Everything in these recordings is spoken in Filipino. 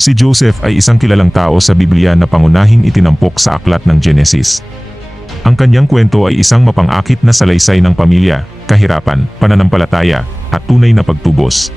Si Joseph ay isang kilalang tao sa Biblia na pangunahing itinampok sa aklat ng Genesis. Ang kanyang kwento ay isang mapangakit na salaysay ng pamilya, kahirapan, pananampalataya, at tunay na pagtubos.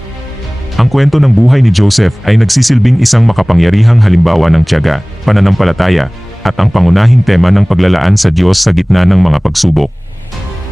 Ang kwento ng buhay ni Joseph ay nagsisilbing isang makapangyarihang halimbawa ng tiyaga, pananampalataya, at ang pangunahing tema ng paglalaan sa Diyos sa gitna ng mga pagsubok.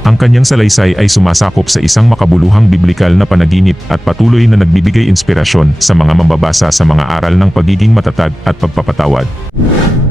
Ang kanyang salaysay ay sumasakop sa isang makabuluhang biblikal na panaginip at patuloy na nagbibigay inspirasyon sa mga mambabasa sa mga aral ng pagiging matatag at pagpapatawad.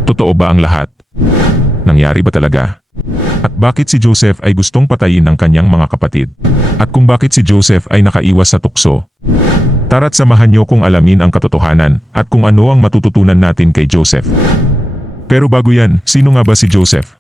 Totoo ba ang lahat? Nangyari ba talaga? At bakit si Joseph ay gustong patayin ng kanyang mga kapatid? At kung bakit si Joseph ay nakaiwas sa tukso? Tara't samahan niyo kung alamin ang katotohanan at kung ano ang matututunan natin kay Joseph. Pero bago yan, sino nga ba si Joseph?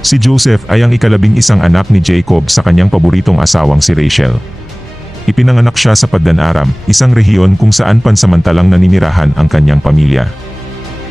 Si Joseph ay ang ikalabing isang anak ni Jacob sa kanyang paboritong asawang si Rachel. Ipinanganak siya sa Paddan-aram, isang rehiyon kung saan pansamantalang naninirahan ang kanyang pamilya.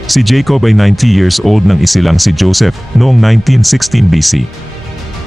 Si Jacob ay 90 years old nang isilang si Joseph noong 1916 BC.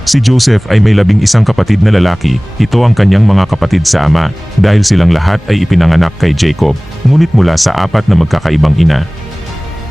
Si Joseph ay may labing isang kapatid na lalaki, ito ang kanyang mga kapatid sa ama, dahil silang lahat ay ipinanganak kay Jacob, ngunit mula sa apat na magkakaibang ina.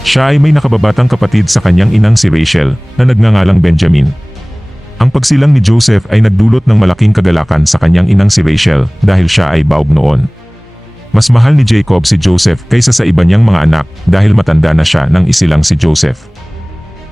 Siya ay may nakababatang kapatid sa kanyang inang si Rachel, na nagngangalang Benjamin. Ang pagsilang ni Joseph ay nagdulot ng malaking kagalakan sa kanyang inang si Rachel dahil siya ay baog noon. Mas mahal ni Jacob si Joseph kaysa sa iba niyang mga anak dahil matanda na siya nang isilang si Joseph.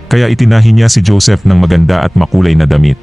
Kaya itinahi niya si Joseph ng maganda at makulay na damit.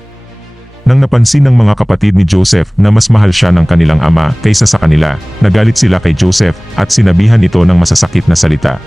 Nang napansin ng mga kapatid ni Joseph na mas mahal siya ng kanilang ama kaysa sa kanila, nagalit sila kay Joseph at sinabihan ito ng masasakit na salita.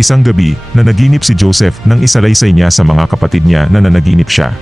Isang gabi, nanaginip si Joseph nang isalaysay niya sa mga kapatid niya na nanaginip siya.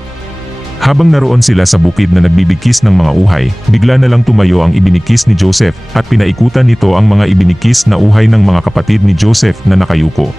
Habang naroon sila sa bukid na nagbibigkis ng mga uhay, bigla na lang tumayo ang ibinikis ni Joseph at pinaikutan nito ang mga ibinikis na uhay ng mga kapatid ni Joseph na nakayuko.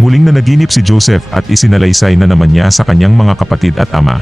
Muling na naginip si Joseph at isinalaysay na naman niya sa kanyang mga kapatid at ama.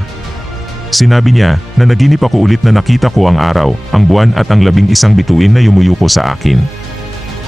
Sinabi niya, na naginip ako ulit na nakita ko ang araw, ang buwan at ang labing isang bituin na yumuyuko sa akin.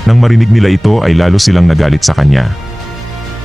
Nang marinig nila ito ay lalo silang nagalit sa kanya.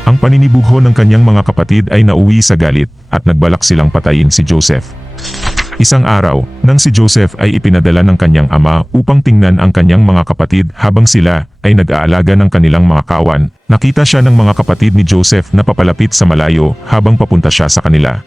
Ang paninibugho ng kanyang mga kapatid ay nauwi sa galit at nagbalak silang patayin si Joseph. Isang araw, nang si Joseph ay ipinadala ng kanyang ama upang tingnan ang kanyang mga kapatid habang sila ay nag-aalaga ng kanilang mga kawan, nakita siya ng mga kapatid ni Joseph na papalapit sa malayo habang papunta siya sa kanila.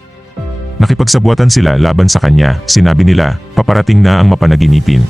Nakipagsabuatan sila laban sa kanya, sinabi nila, paparating na ang mapanaginipin.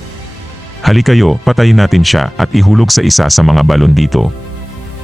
Halikayo, patayin natin siya at ihulog sa isa sa mga balon dito.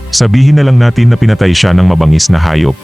Sabihin na lang natin na pinatay siya ng mabangis na hayop.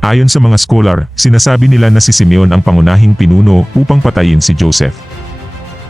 Ayon sa mga scholar, sinasabi nila na si Simeon ang pangunahing pinuno upang patayin si Joseph.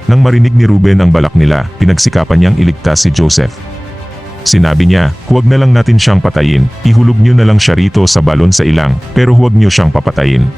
Nang marinig ni Ruben ang balak nila, pinagsikapan niyang iligtas si Joseph. Sinabi niya, huwag na lang natin siyang patayin, ihulog niyo na lang siya rito sa balon sa ilang, pero huwag niyo siyang papatayin.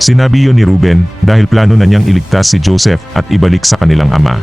Sinabi yon ni Ruben dahil plano na niyang iligtas si Joseph at ibalik sa kanilang ama.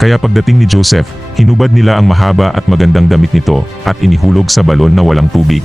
Kaya pagdating ni Joseph, hinubad nila ang mahaba at magandang damit nito at inihulog sa balon na walang tubig.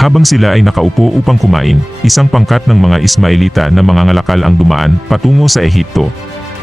Habang sila ay nakaupo upang kumain, isang pangkat ng mga Ismailita na mga ngalakal ang dumaan patungo sa Ehipto.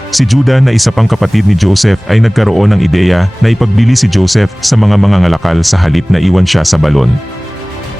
Si Judah na isa pang kapatid ni Joseph ay nagkaroon ng ideya na ipagbili si Joseph sa mga mga ngalakal sa halip na iwan siya sa balon.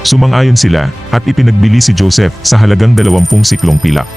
Sumang-ayon sila at ipinagbili si Joseph sa halagang 20 siklong pilak.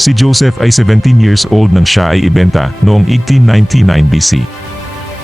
Si Joseph ay 17 years old nang siya ay ibenta noong 1899 BC.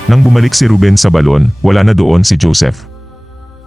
Nang bumalik si Ruben sa balon, wala na doon si Joseph.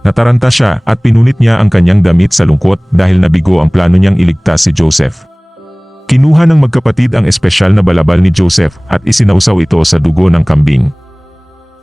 Nataranta siya at pinunit niya ang kanyang damit sa lungkot dahil nabigo ang plano niyang iligtas si Joseph. Kinuha ng magkapatid ang espesyal na balabal ni Joseph at isinausaw ito sa dugo ng kambing.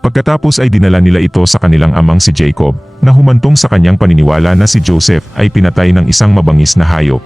Pagkatapos ay dinala nila ito sa kanilang amang si Jacob, na humantong sa kanyang paniniwala na si Joseph ay pinatay ng isang mabangis na hayop.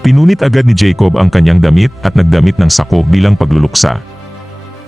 Pinunit agad ni Jacob ang kanyang damit at nagdamit ng sako bilang pagluluksa.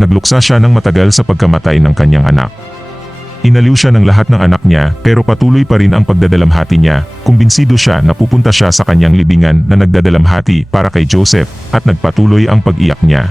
Nagluksa siya ng matagal sa pagkamatay ng kanyang anak. Inaliw siya ng lahat ng anak niya pero patuloy pa rin ang pagdadalamhati niya, kumbinsido siya na pupunta siya sa kanyang libingan na nagdadalamhati para kay Joseph at nagpatuloy ang pag-iyak niya.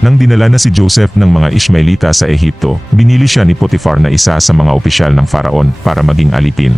Nang dinala na si Joseph ng mga Ishmaelita sa Ehipto, binili siya ni Potiphar na isa sa mga opisyal ng Faraon para maging alipin.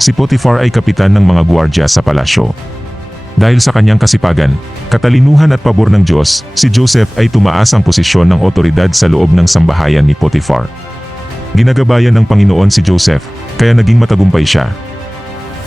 Si Potiphar ay kapitan ng mga gwardya sa palasyo. Dahil sa kanyang kasipagan, katalinuhan at pabor ng Diyos, si Joseph ay tumaas ang posisyon ng otoridad sa loob ng sambahayan ni Potiphar. Ginagabayan ng Panginoon si Joseph, kaya naging matagumpay siya.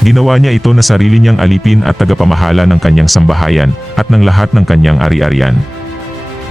Ginawa niya ito na sarili niyang alipin at tagapamahala ng kanyang sambahayan at ng lahat ng kanyang ari-arian.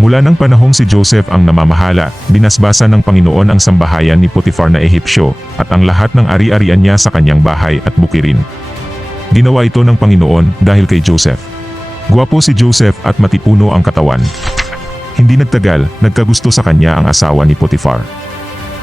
Mula ng panahong si Joseph ang namamahala, binasbasa ng Panginoon ang sambahayan ni Potiphar na Ehipsyo, at ang lahat ng ari-arian niya sa kanyang bahay at bukirin. Ginawa ito ng Panginoon dahil kay Joseph. Gwapo si Joseph at matipuno ang katawan. Hindi nagtagal, nagkagusto sa kanya ang asawa ni Potiphar.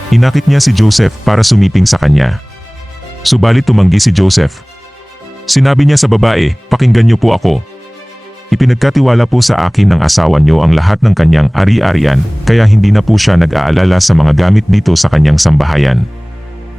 Inakit niya si Joseph para sumiping sa kanya. Subalit tumanggi si Joseph. Sinabi niya sa babae, pakinggan niyo po ako, Ipinagkatiwala po sa akin ng asawa niyo ang lahat ng kanyang ari-arian, kaya hindi na po siya nag-aalala sa mga gamit dito sa kanyang sambahayan.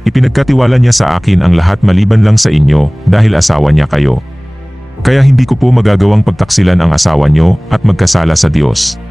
Ipinagkatiwala niya sa akin ang lahat maliban lang sa inyo, dahil asawa niya kayo. Kaya hindi ko po magagawang pagtaksilan ang asawa niyo at magkasala sa Diyos.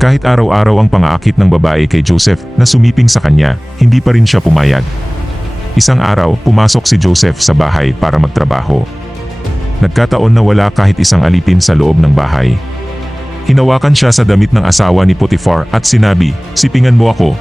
Kahit araw-araw ang pangaakit ng babae kay Joseph na sumiping sa kanya, hindi pa rin siya pumayag. Isang araw, pumasok si Joseph sa bahay para magtrabaho. Nagkataon na wala kahit isang alipin sa loob ng bahay. Hinawakan siya sa damit ng asawa ni Potiphar at sinabi, Sipingan mo ako.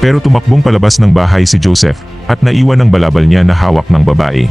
Pero tumakbong palabas ng bahay si Joseph at naiwan ng balabal niya na hawak ng babae.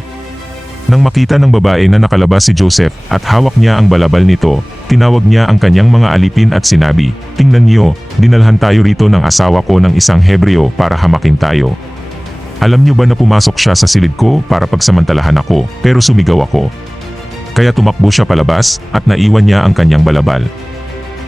Nang makita ng babae na nakalabas si Joseph at hawak niya ang balabal nito, tinawag niya ang kanyang mga alipin at sinabi, Tingnan niyo, dinalhan tayo rito ng asawa ko ng isang Hebreo para hamakin tayo. Alam niyo ba na pumasok siya sa silid ko para pagsamantalahan ako, pero sumigaw ako. Kaya tumakbo siya palabas at naiwan niya ang kanyang balabal.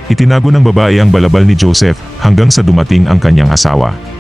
Itinago ng babae ang balabal ni Joseph hanggang sa dumating ang kanyang asawa.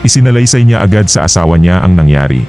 Isinalaysay niya agad sa asawa niya ang nangyari.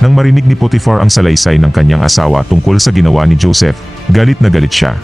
Nang marinig ni Potiphar ang salaysay ng kanyang asawa tungkol sa ginawa ni Joseph, galit na galit siya.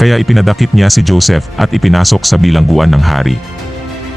Kaya ipinadakip niya si Joseph at ipinasok sa bilangguan ng hari.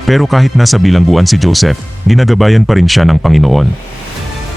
Pero kahit nasa bilangguan si Joseph, ginagabayan pa rin siya ng Panginoon.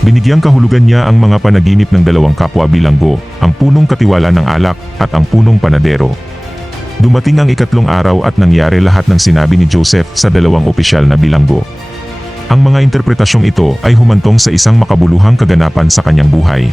Binigyang kahulugan niya ang mga panaginip ng dalawang kapwa bilanggo, ang punong katiwala ng alak at ang punong panadero. Dumating ang ikatlong araw at nangyari lahat ng sinabi ni Joseph sa dalawang opisyal na bilanggo. Ang mga interpretasyong ito ay humantong sa isang makabuluhang kaganapan sa kanyang buhay.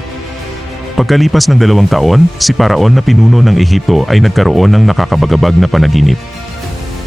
Pagkalipas ng dalawang taon, si Paraon na pinuno ng Ehipto ay nagkaroon ng nakakabagabag na panaginip.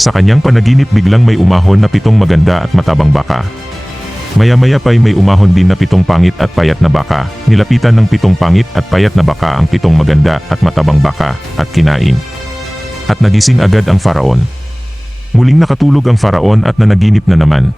Sa kanyang panaginip biglang may umahon na pitong maganda at matabang baka. Maya-maya pa'y may umahon din na pitong pangit at payat na baka, nilapitan ng pitong pangit at payat na baka ang pitong maganda at matabang baka, at kinain. At nagising agad ang faraon. Muling nakatulog ang faraon at nanaginip na naman.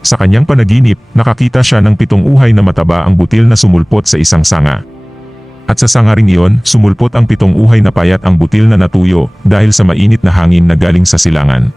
Sa kanyang panaginip, nakakita siya ng pitong uhay na mataba ang butil na sumulpot sa isang sanga. At sa sanga ring iyon, sumulpot ang pitong uhay na payat ang butil na natuyo dahil sa mainit na hangin na galing sa silangan.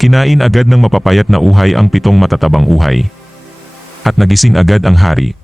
Kinain agad ng mapapayat na uhay ang pitong matatabang uhay. At nagising agad ang hari.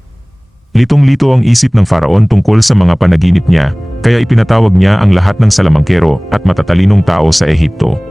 Litong-lito ang isip ng faraon tungkol sa mga panaginip niya, kaya ipinatawag niya ang lahat ng salamangkero at matatalinong tao sa Ehipto.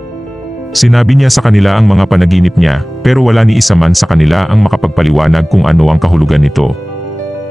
Sinabi niya sa kanila ang mga panaginip niya, pero wala ni isa man sa kanila ang makapagpaliwanag kung ano ang kahulugan nito.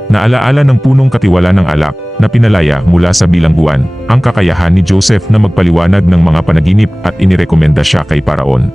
Naalaala ng punong katiwala ng alak, na pinalaya mula sa bilangguan, ang kakayahan ni Joseph na magpaliwanag ng mga panaginip at inirekomenda siya kay Paraon.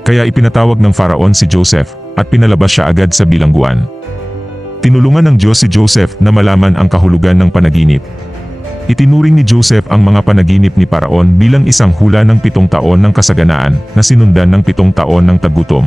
Kaya ipinatawag ng Faraon si Joseph, at pinalabas siya agad sa bilangguan. Tinulungan ng Diyos si Joseph na malaman ang kahulugan ng panaginip. Itinuring ni Joseph ang mga panaginip ni Paraon bilang isang hula ng pitong taon ng kasaganaan na sinundan ng pitong taon ng tagutom.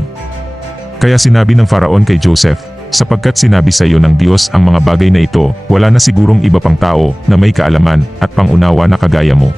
Kaya sinabi ng Faraon kay Joseph, sapagkat sinabi sa iyo ng Diyos ang mga bagay na ito, wala na sigurong iba pang tao na may kaalaman at pangunawa na kagaya mo.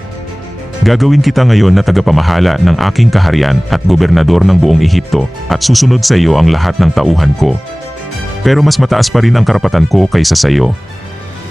Gagawin kita ngayon na tagapamahala ng aking kaharian at gobernador ng buong Ehipto, at susunod sa iyo ang lahat ng tauhan ko. Pero mas mataas pa rin ang karapatan ko kaysa sa iyo.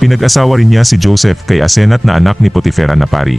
Pinag-asawa rin niya si Joseph kay Asenat na anak ni Potifera na pari.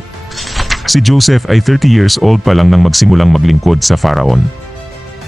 Si Joseph ay 30 years old pa lang nang magsimulang maglingkod sa Faraon.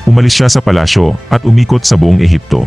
Umalis siya sa palasyo at umikot sa buong Ehipto.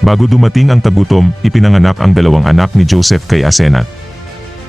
Bago dumating ang tagutom, ipinanganak ang dalawang anak ni Joseph kay Asenat.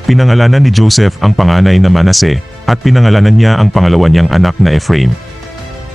Pinangalanan ni Joseph ang panganay na Manase, at pinangalanan niya ang pangalawa niyang anak na Ephraim.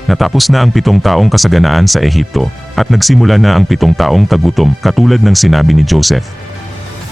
Natapos na ang pitong taong kasaganaan sa Ehipto, at nagsimula na ang pitong taong tagutom katulad ng sinabi ni Joseph.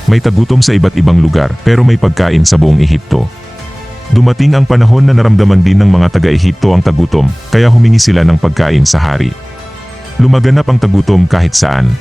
May tagutom sa iba't ibang lugar pero may pagkain sa buong Ehipto. Dumating ang panahon na naramdaman din ng mga taga-Ehipto ang tagutom, kaya humingi sila ng pagkain sa hari. Lumaganap ang tagutom kahit saan,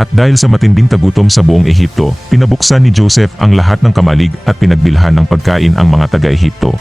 at dahil sa matinding tagutom sa buong Ehipto, pinabuksan ni Joseph ang lahat ng kamalig at pinagbilhan ng pagkain ang mga taga-Ehipto.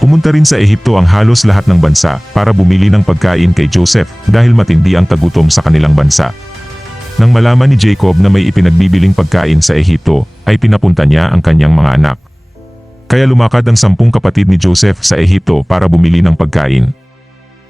Pumunta rin sa Ehipto ang halos lahat ng bansa para bumili ng pagkain kay Joseph dahil matindi ang tagutom sa kanilang bansa. Nang malaman ni Jacob na may ipinagbibiling pagkain sa Ehipto, ay pinapunta niya ang kanyang mga anak. Kaya lumakad ang sampung kapatid ni Joseph sa Ehipto para bumili ng pagkain.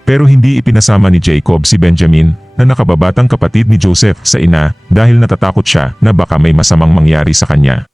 Pero hindi ipinasama ni Jacob si Benjamin na nakababatang kapatid ni Joseph sa ina dahil natatakot siya na baka may masamang mangyari sa kanya.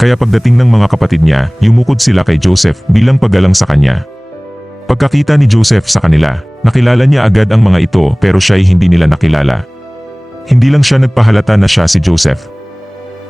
Kaya pagdating ng mga kapatid niya, yumukod sila kay Joseph bilang paggalang sa kanya. Pagkakita ni Joseph sa kanila, nakilala niya agad ang mga ito pero siya ay hindi nila nakilala. Hindi lang siya nagpahalata na siya si Joseph.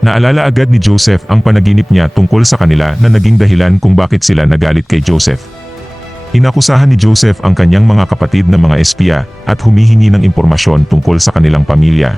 Naalala agad ni Joseph ang panaginip niya tungkol sa kanila na naging dahilan kung bakit sila nagalit kay Joseph. Inakusahan ni Joseph ang kanyang mga kapatid na mga espya at humihingi ng impormasyon tungkol sa kanilang pamilya.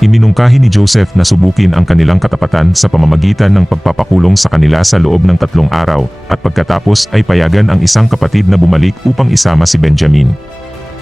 Iminungkahi ni Joseph na subukin ang kanilang katapatan sa pamamagitan ng pagpapakulong sa kanila sa loob ng tatlong araw at pagkatapos ay payagan ang isang kapatid na bumalik upang isama si Benjamin.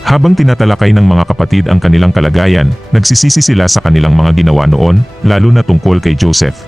Habang tinatalakay ng mga kapatid ang kanilang kalagayan, nagsisisi sila sa kanilang mga ginawa noon, lalo na tungkol kay Joseph.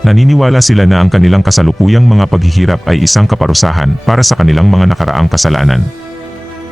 Naniniwala sila na ang kanilang kasalukuyang mga paghihirap ay isang kaparusahan para sa kanilang mga nakaraang kasalanan.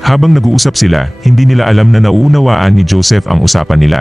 Habang nag-uusap sila, hindi nila alam na nauunawaan ni Joseph ang usapan nila.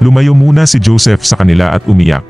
Lumayo muna si Joseph sa kanila at umiyak.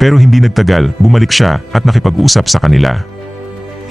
Pero hindi nagtagal, bumalik siya at nakipag-usap sa kanila.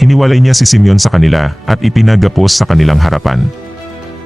Hiniwalay niya si Simeon sa kanila at ipinagapos sa kanilang harapan.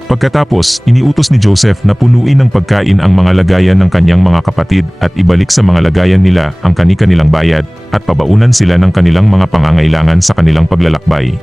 Pagkatapos, iniutos ni Joseph na punuin ng pagkain ang mga lagayan ng kanyang mga kapatid at ibalik sa mga lagayan nila ang kani-kanilang bayad at pabaunan sila ng kanilang mga pangangailangan sa kanilang paglalakbay.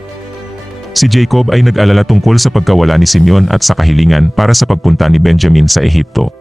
Si Jacob ay nag-alala tungkol sa pagkawala ni Simeon at sa kahilingan para sa pagpunta ni Benjamin sa Ehipto.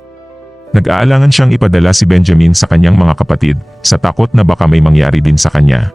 Nag-aalangan siyang ipadala si Benjamin sa kanyang mga kapatid sa takot na baka may mangyari din sa kanya.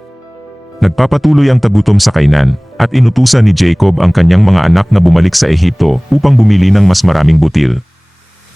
Nagpapatuloy ang tagutom sa kainan, at inutusan ni Jacob ang kanyang mga anak na bumalik sa Ehipto upang bumili ng mas maraming butil.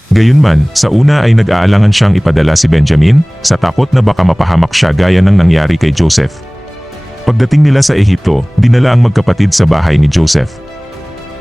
Gayunman, sa una ay nag-aalangan siyang ipadala si Benjamin, sa takot na baka mapahamak siya gaya ng nangyari kay Joseph. Pagdating nila sa Ehipto, dinala ang magkapatid sa bahay ni Joseph.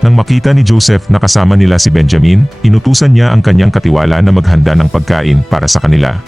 Nang makita ni Joseph na kasama nila si Benjamin, inutusan niya ang kanyang katiwala na maghanda ng pagkain para sa kanila.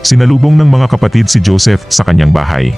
Sinalubong ng mga kapatid si Joseph sa kanyang bahay.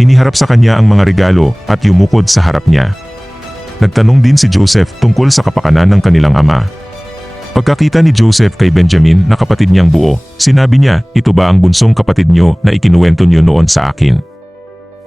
Iniharap sa kanya ang mga regalo at yumukod sa harap niya. Nagtanong din si Joseph tungkol sa kapakanan ng kanilang ama. Pagkakita ni Joseph kay Benjamin na kapatid niyang buo, sinabi niya, ito ba ang bunsong kapatid niyo na ikinuwento niyo noon sa akin?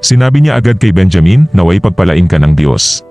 Sinabi niya agad kay Benjamin, naway pagpalain ka ng Diyos.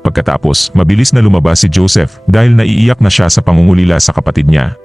Pagkatapos, mabilis na lumabas si Joseph dahil naiiyak na siya sa pangungulila sa kapatid niya.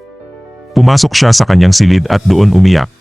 Pumasok siya sa kanyang silid at doon umiyak.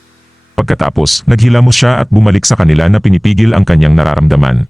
Pagkatapos, naghilamos siya at bumalik sa kanila na pinipigil ang kanyang nararamdaman.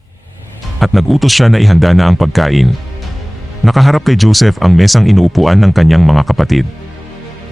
At nagutos siya na ihanda na ang pagkain. Nakaharap kay Joseph ang mesang inuupuan ng kanyang mga kapatid.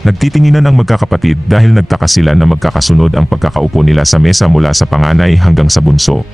Nagtitinginan ang magkakapatid dahil nagtaka sila na magkakasunod ang pagkakaupo nila sa mesa mula sa panganay hanggang sa bunso.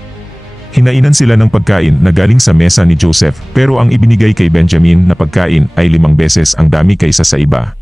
Hinainan sila ng pagkain na galing sa mesa ni Joseph pero ang ibinigay kay Benjamin na pagkain ay limang beses ang dami kaysa sa iba.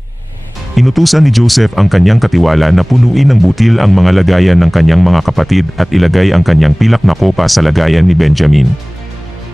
Inutusan ni Joseph ang kanyang katiwala na punuin ng butil ang mga lagayan ng kanyang mga kapatid at ilagay ang kanyang pilak na kopa sa lagayan ni Benjamin.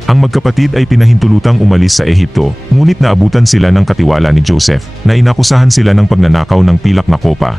Ang magkapatid ay pinahintulutang umalis sa Ehipto, ngunit naabutan sila ng katiwala ni Joseph, na inakusahan sila ng pagnanakaw ng pilak na kopa.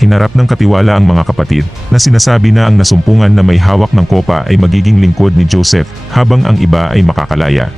Hinarap ng katiwala ang mga kapatid, na sinasabi na ang nasumpungan na may hawak ng kopa ay magiging lingkod ni Joseph, habang ang iba ay makakalaya.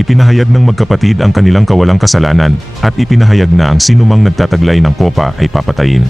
Ipinahayag ng magkapatid ang kanilang kawalang kasalanan at ipinahayag na ang sinumang nagtataglay ng kopa ay papatayin.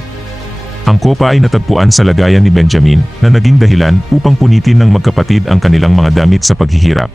Ang kopa ay natagpuan sa lagayan ni Benjamin na naging dahilan upang punitin ng magkapatid ang kanilang mga damit sa paghihirap.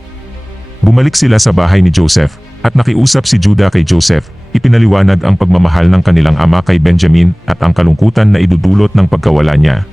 Bumalik sila sa bahay ni Joseph at nakiusap si Judah kay Joseph, ipinaliwanag ang pagmamahal ng kanilang ama kay Benjamin at ang kalungkutan na idudulot ng pagkawala niya.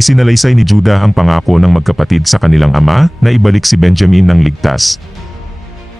Isinalaysay ni Judah ang pangako ng magkapatid sa kanilang ama na ibalik si Benjamin ng ligtas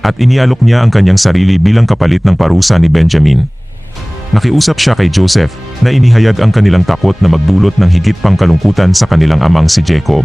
at inialok niya ang kanyang sarili bilang kapalit ng parusa ni Benjamin. Nakiusap siya kay Joseph na inihayag ang kanilang takot na magdulot ng higit pang kalungkutan sa kanilang amang si Jacob.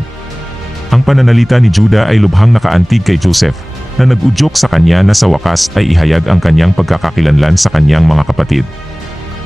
Ang pananalita ni Judah ay lubhang nakaantig kay Joseph na nag-udyok sa kanya na sa wakas ay ihayag ang kanyang pagkakakilanlan sa kanyang mga kapatid.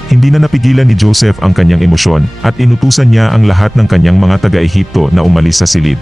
Hindi na napigilan ni Joseph ang kanyang emosyon at inutusan niya ang lahat ng kanyang mga taga-Ehipto na umalis sa silid.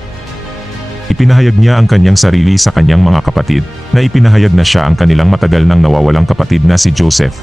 Ipinahayag niya ang kanyang sarili sa kanyang mga kapatid, na ipinahayag na siya ang kanilang matagal nang nawawalang kapatid na si Joseph.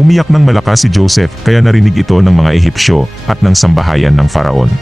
Umiyak ng malakas si Joseph kaya narinig ito ng mga Ehipsyo at ng sambahayan ng Faraon.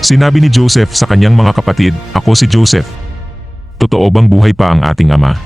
Sinabi ni Joseph sa kanyang mga kapatid, Ako si Joseph. Totoo bang buhay pa ang ating ama?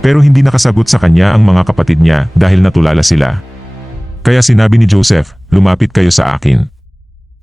Pero hindi nakasagot sa kanya ang mga kapatid niya dahil natulala sila. Kaya sinabi ni Joseph, Lumapit kayo sa akin.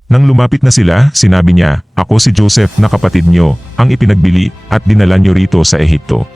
Nang lumapit na sila, sinabi niya, Ako si Joseph na kapatid niyo, ang ipinagbili, at dinala niyo rito sa Ehipto.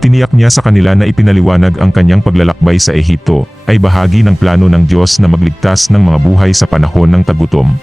Tiniyak niya sa kanila na ipinaliwanag ang kanyang paglalakbay sa Ehipto, ay bahagi ng plano ng Diyos na magligtas ng mga buhay sa panahon ng tagutom.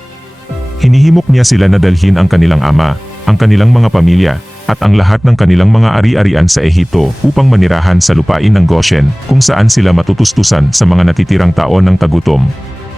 Hinihimok niya sila na dalhin ang kanilang ama, ang kanilang mga pamilya, at ang lahat ng kanilang mga ari-arian sa Ehipto upang manirahan sa lupain ng Goshen, kung saan sila matutustusan sa mga natitirang taon ng tagutom.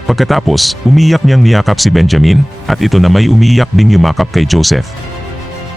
Pagkatapos, umiyak niyang niyakap si Benjamin, at ito na may umiiyak ding yumakap kay Joseph.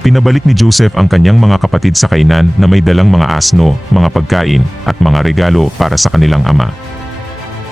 Pinabalik ni Joseph ang kanyang mga kapatid sa kainan na may dalang mga asno, mga pagkain, at mga regalo para sa kanilang ama.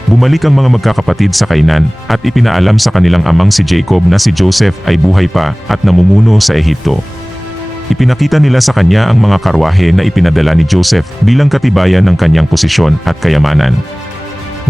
Bumalik ang mga magkakapatid sa kainan, at ipinaalam sa kanilang amang si Jacob na si Joseph ay buhay pa at namumuno sa Ehipto. Ipinakita nila sa kanya ang mga karwahe na ipinadala ni Joseph bilang katibayan ng kanyang posisyon at kayamanan.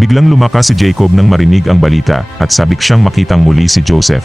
Biglang lumakas si Jacob nang marinig ang balita at sabik siyang makitang muli si Joseph.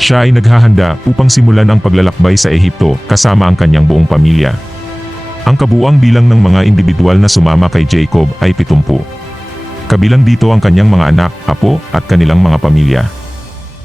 Siya ay naghahanda upang simulan ang paglalakbay sa Ehipto kasama ang kanyang buong pamilya. Ang kabuang bilang ng mga individual na sumama kay Jacob ay 70. Kabilang dito ang kanyang mga anak, apo, at kanilang mga pamilya.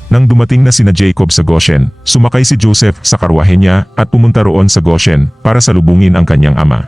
Nang dumating na sina Jacob sa Goshen, sumakay si Joseph sa karwahe niya at pumunta roon sa Goshen para salubungin ang kanyang ama.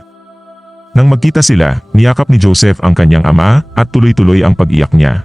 Nang magkita sila, niyakap ni Joseph ang kanyang ama at tuloy-tuloy ang pag-iyak niya.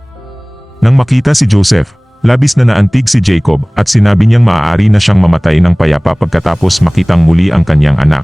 Nang makita si Joseph, labis na naantig si Jacob at sinabi niyang maaari na siyang mamatay ng payapa pagkatapos makitang muli ang kanyang anak.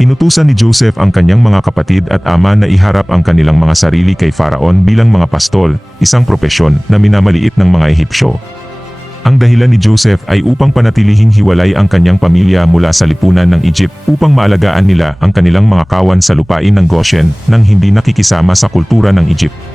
Inutusan ni Joseph ang kanyang mga kapatid at ama na iharap ang kanilang mga sarili kay Faraon bilang mga pastol, isang propesyon na minamaliit ng mga Ehipsyo. Ang dahilan ni Joseph ay upang panatilihing hiwalay ang kanyang pamilya mula sa lipunan ng Egypt upang maalagaan nila ang kanilang mga kawan sa lupain ng Goshen nang hindi nakikisama sa kultura ng Egypt.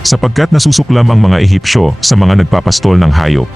Sapagkat nasusuklam ang mga Ehipsyo sa mga nagpapastol ng hayop.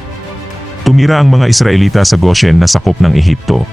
Tumira ang mga Israelita sa Goshen na sakop ng Ehipto.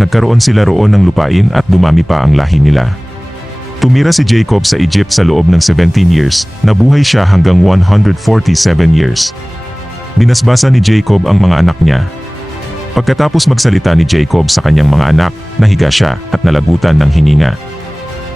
Nagkaroon sila roon ng lupain at dumami pa ang lahi nila. Tumira si Jacob sa Egypt sa loob ng 17 years, nabuhay siya hanggang 147 years. Binasbasa ni Jacob ang mga anak niya. Pagkatapos magsalita ni Jacob sa kanyang mga anak, nahiga siya at nalagutan ng hininga.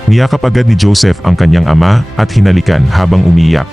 Niyakap agad ni Joseph ang kanyang ama at hinalikan habang umiyak.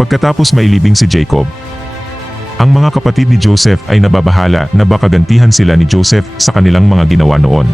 Pagkatapos mailibing si Jacob, ang mga kapatid ni Joseph ay nababahala na baka gantihan sila ni Joseph sa kanilang mga ginawa noon.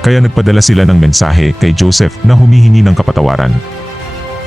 Kaya nagpadala sila ng mensahe kay Joseph na humihingi ng kapatawaran.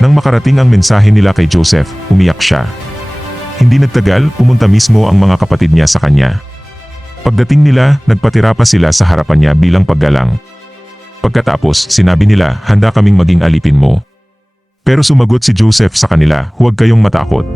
Nang makarating ang mensahe nila kay Joseph, umiyak siya. Hindi nagtagal, pumunta mismo ang mga kapatid niya sa kanya. Pagdating nila, nagpatira pa sila sa harapan niya bilang paggalang. Pagkatapos, sinabi nila, handa kaming maging alipin mo. Pero sumagot si Joseph sa kanila, huwag kayong matakot.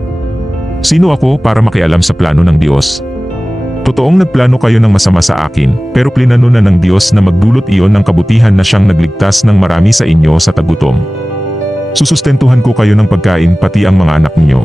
Sino ako para makialam sa plano ng Diyos? Totoong nagplano kayo ng masama sa akin, pero plinano na ng Diyos na magdulot iyon ng kabutihan na siyang nagligtas ng marami sa inyo sa tagutom. Susustentuhan ko kayo ng pagkain pati ang mga anak niyo.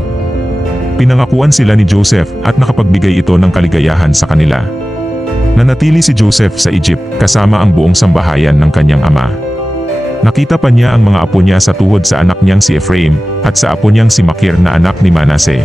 Pinangakuan sila ni Joseph at nakapagbigay ito ng kaligayahan sa kanila. Nanatili si Joseph sa Egypt kasama ang buong sambahayan ng kanyang ama. Nakita pa niya ang mga apo niya sa tuhod sa anak niyang si Ephraim at sa apo niyang si Makir na anak ni Manase.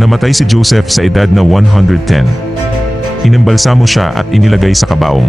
Namatay si Joseph sa edad na 110. Inembalsamo siya at inilagay sa kabaong.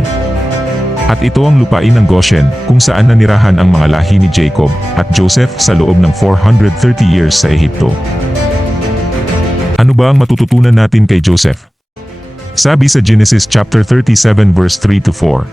At ito ang lupain ng Goshen kung saan nanirahan ang mga lahi ni Jacob at Joseph sa loob ng 430 years sa Ehipto. Ano ba ang matututunan natin kay Joseph? Sabi sa Genesis chapter 37 verse 3 to 4.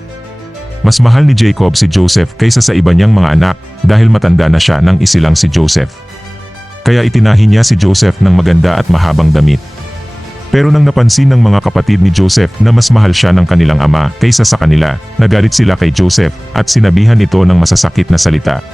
Mas mahal ni Jacob si Joseph kaysa sa iba niyang mga anak dahil matanda na siya nang isilang si Joseph. Kaya itinahi niya si Joseph ng maganda at mahabang damit. Pero nang napansin ng mga kapatid ni Joseph na mas mahal siya ng kanilang ama kaysa sa kanila, nagalit sila kay Joseph at sinabihan ito ng masasakit na salita.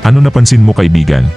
Ano napansin mo kaibigan?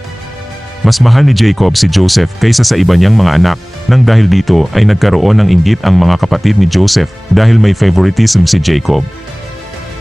Mas mahal ni Jacob si Joseph kaysa sa iba niyang mga anak, nang dahil dito ay nagkaroon ng inggit ang mga kapatid ni Joseph dahil may favoritism si Jacob.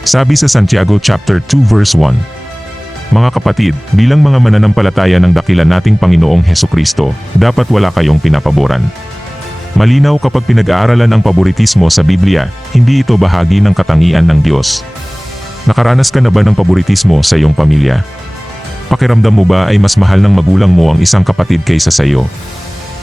Sabi sa Santiago chapter 2 verse 1. Mga kapatid, bilang mga mananampalataya ng dakila nating Panginoong Heso Kristo, dapat wala kayong pinapaboran. Malinaw kapag pinag-aaralan ang paboritismo sa Biblia, hindi ito bahagi ng katangian ng Diyos. Nakaranas ka na ba ng paboritismo sa iyong pamilya? Pakiramdam mo ba ay mas mahal ng magulang mo ang isang kapatid kaysa sa iyo?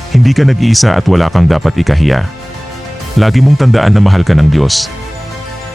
Hindi ka nag-iisa at wala kang dapat ikahiya. Lagi mong tandaan na mahal ka ng Diyos.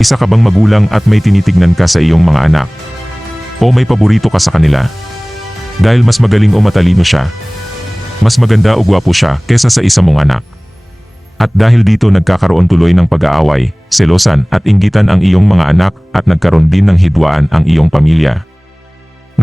Isa ka bang magulang at may tinitignan ka sa iyong mga anak? O may paborito ka sa kanila? Dahil mas magaling o matalino siya? Mas maganda o gwapo siya kesa sa isa mong anak. At dahil dito nagkakaroon tuloy ng pag-aaway, selosan at inggitan ang iyong mga anak at nagkaroon din ng hidwaan ang iyong pamilya.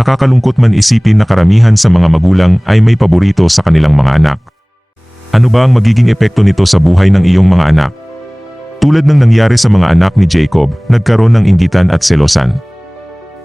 Nakakalungkot man isipin na karamihan sa mga magulang ay may paborito sa kanilang mga anak. Ano ba ang magiging epekto nito sa buhay ng iyong mga anak? Tulad ng nangyari sa mga anak ni Jacob, nagkaroon ng inggitan at selosan.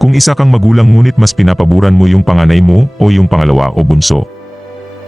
Kung isa kang magulang ngunit mas pinapaboran mo yung panganay mo o yung pangalawa o bunso.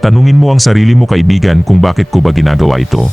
Tanungin mo ang sarili mo kaibigan kung bakit ko ba ginagawa ito.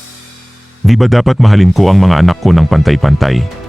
Di ba dapat mahalin ko ang mga anak ko ng pantay-pantay?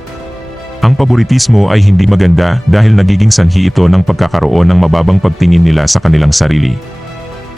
Ang paboritismo ay hindi maganda dahil nagiging sanhi ito ng pagkakaroon ng mababang pagtingin nila sa kanilang sarili.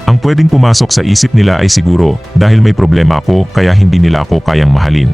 Ang pwedeng pumasok sa isip nila ay siguro, dahil may problema ako kaya hindi nila ako kayang mahalin.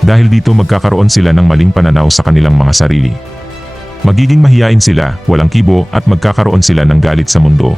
Dahil dito magkakaroon sila ng maling pananaw sa kanilang mga sarili. Magiging mahiyain sila, walang kibo at magkakaroon sila ng galit sa mundo.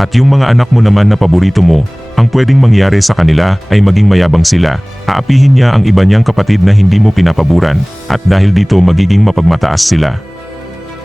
At yung mga anak mo naman na paborito mo, ang pwedeng mangyari sa kanila ay maging mayabang sila, aapihin niya ang iba niyang kapatid na hindi mo pinapaboran, at dahil dito magiging mapagmataas sila.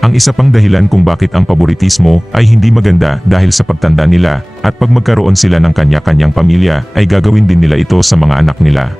Ang isa pang dahilan kung bakit ang paboritismo ay hindi maganda dahil sa pagtanda nila, at pag magkaroon sila ng kanya-kanyang pamilya, ay gagawin din nila ito sa mga anak nila.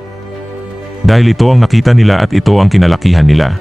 Dahil ito ang nakita nila at ito ang kinalakihan nila.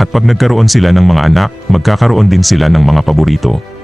At pag nagkaroon sila ng mga anak, magkakaroon din sila ng mga paborito.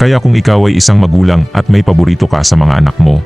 Kaya kung ikaw ay isang magulang at may paborito ka sa mga anak mo,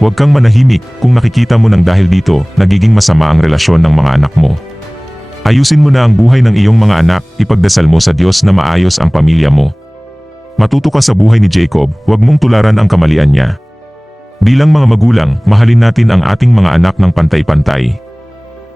huwag kang manahimik kung nakikita mo nang dahil dito, nagiging masama ang relasyon ng mga anak mo. Ayusin mo na ang buhay ng iyong mga anak, ipagdasal mo sa Diyos na maayos ang pamilya mo. Matuto ka sa buhay ni Jacob, huwag mong tularan ang kamalian niya. Bilang mga magulang, mahalin natin ang ating mga anak ng pantay-pantay.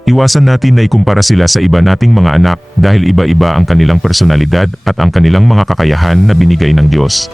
Iwasan natin na ikumpara sila sa iba nating mga anak dahil iba-iba ang kanilang personalidad at ang kanilang mga kakayahan na binigay ng Diyos.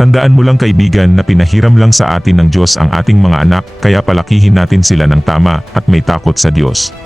Tandaan mo lang kaibigan na pinahiram lang sa atin ng Diyos ang ating mga anak kaya palakihin natin sila ng tama at may takot sa Diyos.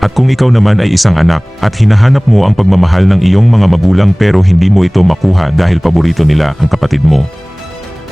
At kung ikaw naman ay isang anak at hinahanap mo ang pagmamahal ng iyong mga magulang pero hindi mo ito makuha dahil paborito nila ang kapatid mo.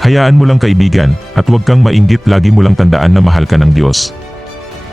Hayaan mo lang kaibigan at huwag kang mainggit lagi mo lang tandaan na mahal ka ng Diyos.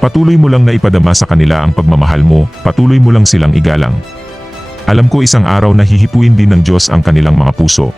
Patuloy mo lang na ipadama sa kanila ang pagmamahal mo, patuloy mo lang silang igalang. Alam ko isang araw na hihipuin din ng Diyos ang kanilang mga puso.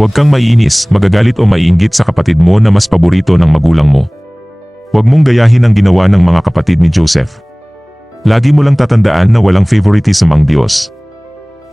Huwag kang maiinis, magagalit o maiinggit sa kapatid mo na mas paborito ng magulang mo. Huwag mong gayahin ang ginawa ng mga kapatid ni Joseph. Lagi mo lang tatandaan na walang favoritism ang Diyos.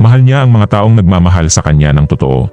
Mahal niya ang mga taong nagmamahal sa Kanya ng totoo.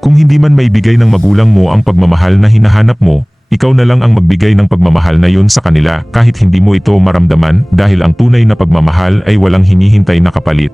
Kung hindi man maibigay ng magulang mo ang pagmamahal na hinahanap mo, ikaw na lang ang magbigay ng pagmamahal na yun sa kanila kahit hindi mo ito maramdaman dahil ang tunay na pagmamahal ay walang hinihintay na kapalit.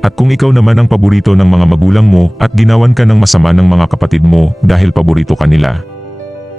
At kung ikaw naman ang paborito ng mga magulang mo at ginawan ka ng masama ng mga kapatid mo dahil paborito ka nila.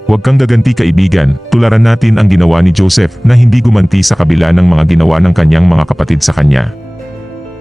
Huwag kang gaganti kaibigan, tularan natin ang ginawa ni Joseph na hindi gumanti sa kabila ng mga ginawa ng kanyang mga kapatid sa kanya.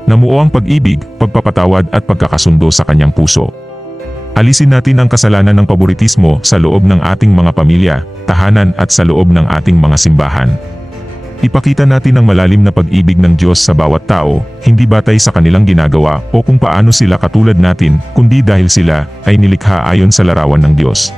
Namuo ang pag-ibig, pagpapatawad at pagkakasundo sa kanyang puso. Alisin natin ang kasalanan ng paboritismo sa loob ng ating mga pamilya, tahanan at sa loob ng ating mga simbahan. Ipakita natin ang malalim na pag-ibig ng Diyos sa bawat tao, hindi batay sa kanilang ginagawa o kung paano sila katulad natin, kundi dahil sila ay nilikha ayon sa larawan ng Diyos.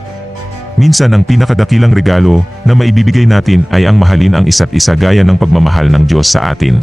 Minsan ang pinakadakilang regalo na maibibigay natin ay ang mahalin ang isa't isa gaya ng pagmamahal ng Diyos sa atin.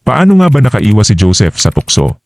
Paano nga ba nakaiwas si Joseph sa tukso?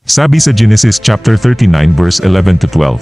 Sabi sa Genesis chapter 39 verse 11 to 12.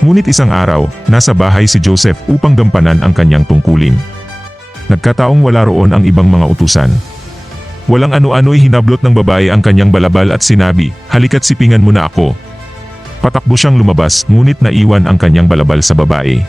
Ngunit isang araw, nasa bahay si Joseph upang gampanan ang kanyang tungkulin. Nagkataong wala roon ang ibang mga utusan. Walang ano-ano'y hinablot ng babae ang kanyang balabal at sinabi, halika't sipingan mo na ako. Patakbo siyang lumabas ngunit naiwan ang kanyang balabal sa babae.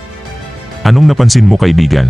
Anong napansin mo kaibigan?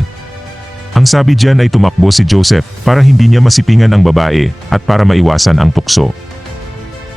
Ang sabi diyan ay tumakbo si Joseph para hindi niya masipingan ang babae at para maiwasan ang tukso.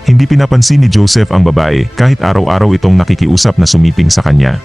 Hindi pinapansin ni Joseph ang babae kahit araw-araw itong nakikiusap na sumiping sa kanya.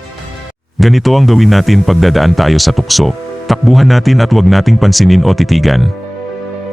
Ganito ang gawin natin pagdadaan tayo sa tukso. Takbuhan natin at wag nating pansinin o titigan.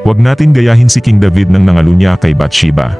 Wag natin gayahin si King David nang nangalunya kay Bathsheba.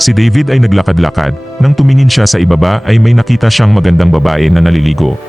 Si David ay naglakad-lakad, nang tumingin siya sa ibaba ay may nakita siyang magandang babae na naliligo.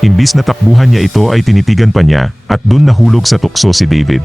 Imbis na takbuhan niya ito ay tinitigan pa niya, at dun nahulog sa tukso si David.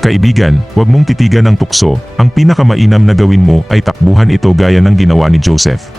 Kaibigan, huwag mong titigan ang tukso, ang pinakamainam na gawin mo ay takbuhan ito gaya ng ginawa ni Joseph.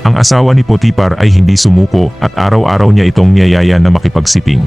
Ang asawa ni Potipar ay hindi sumuko at araw-araw niya itong niyayaya na makipagsiping.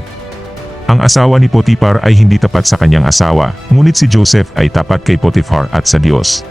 Ang asawa ni Potipar ay hindi tapat sa kanyang asawa, ngunit si Joseph ay tapat kay Potiphar at sa Diyos.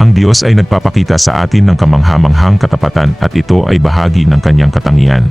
Ang Diyos ay nagpapakita sa atin ng kamanghamanghang katapatan at ito ay bahagi ng kanyang katangian.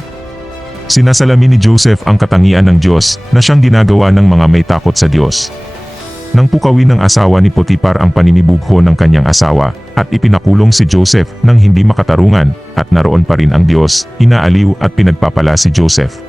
Sinasalamin ni Joseph ang katangian ng Diyos na siyang ginagawa ng mga may takot sa Diyos. Nang pukawin ng asawa ni Potipar ang paninibugho ng kanyang asawa, at ipinakulong si Joseph nang hindi makatarungan, at naroon pa rin ang Diyos, inaaliw at pinagpapala si Joseph.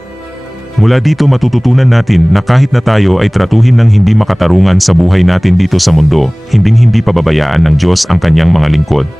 Mula dito matututunan natin na kahit na tayo ay tratuhin ng hindi makatarungan sa buhay natin dito sa mundo, hinding-hindi pababayaan ng Diyos ang kanyang mga lingkod.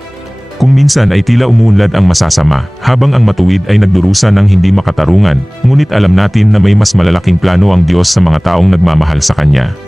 Kung minsan ay tila umuunlad ang masasama, habang ang matuwid ay nagdurusa ng hindi makatarungan, ngunit alam natin na may mas malalaking plano ang Diyos sa mga taong nagmamahal sa Kanya.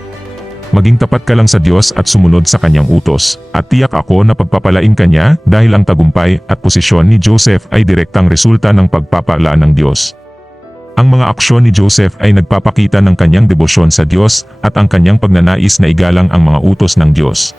Maging tapat ka lang sa Diyos at sumunod sa kanyang utos, at tiyak ako na pagpapalain kanya dahil ang tagumpay at posisyon ni Joseph ay direktang resulta ng pagpapala ng Diyos. Ang mga aksyon ni Joseph ay nagpapakita ng kanyang debosyon sa Diyos at ang kanyang pagnanais na igalang ang mga utos ng Diyos.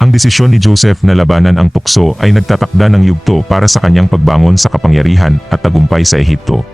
Ang desisyon ni Joseph na labanan ang tukso ay nagtatakda ng yugto para sa kanyang pagbangon sa kapangyarihan at tagumpay sa Ehipto.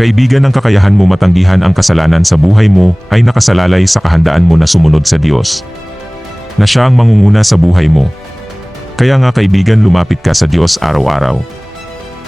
Kaibigan ng kakayahan mo matanggihan ang kasalanan sa buhay mo ay nakasalalay sa kahandaan mo na sumunod sa Diyos. Na siya ang mangunguna sa buhay mo. Kaya nga kaibigan lumapit ka sa Diyos araw-araw.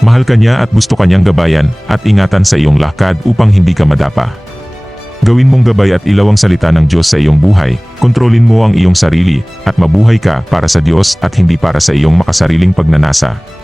Mahal ka niya at gusto kanyang gabayan at ingatan sa iyong lakad upang hindi ka madapa. Gawin mong gabay at ilaw ang salita ng Diyos sa iyong buhay, kontrolin mo ang iyong sarili, at mabuhay ka para sa Diyos at hindi para sa iyong makasariling pagnanasa.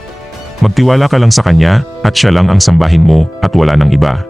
Magtiwala ka lang sa Kanya, at siya lang ang sambahin mo, at wala ng iba.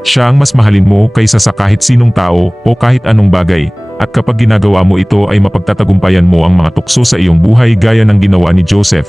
Siya ang mas mahalin mo kaysa sa kahit sinong tao o kahit anong bagay, at kapag ginagawa mo ito ay mapagtatagumpayan mo ang mga tukso sa iyong buhay gaya ng ginawa ni Joseph.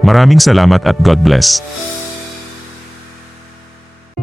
Maraming salamat at God bless.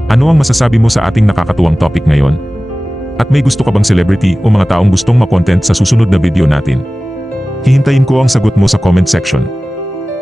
Ano ang masasabi mo sa ating nakakatuwang topic ngayon? At may gusto ka bang celebrity o mga taong gustong makontent sa susunod na video natin? Hihintayin ko ang sagot mo sa comment section.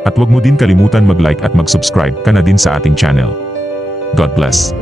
At huwag mo din kalimutan mag-like at mag-subscribe ka na din sa ating channel. God bless.